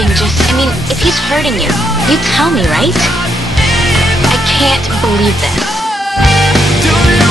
something just... I mean, if he's hurting you, you tell me, right? I can't believe this.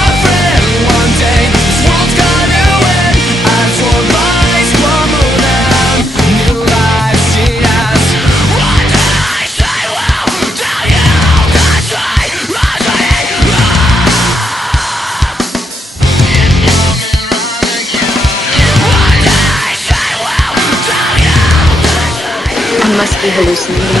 Must be hallucinating.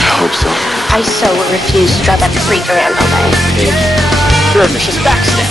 I hope so. I so refuse to drive that freak around all day. You're a vicious backstab.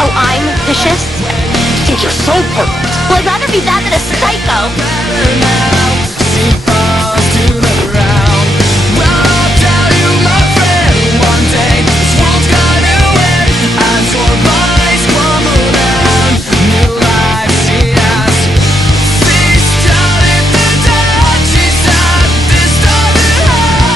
Oh, I'm vicious? I think you're so perfect. Well, I'd rather be that than a psycho.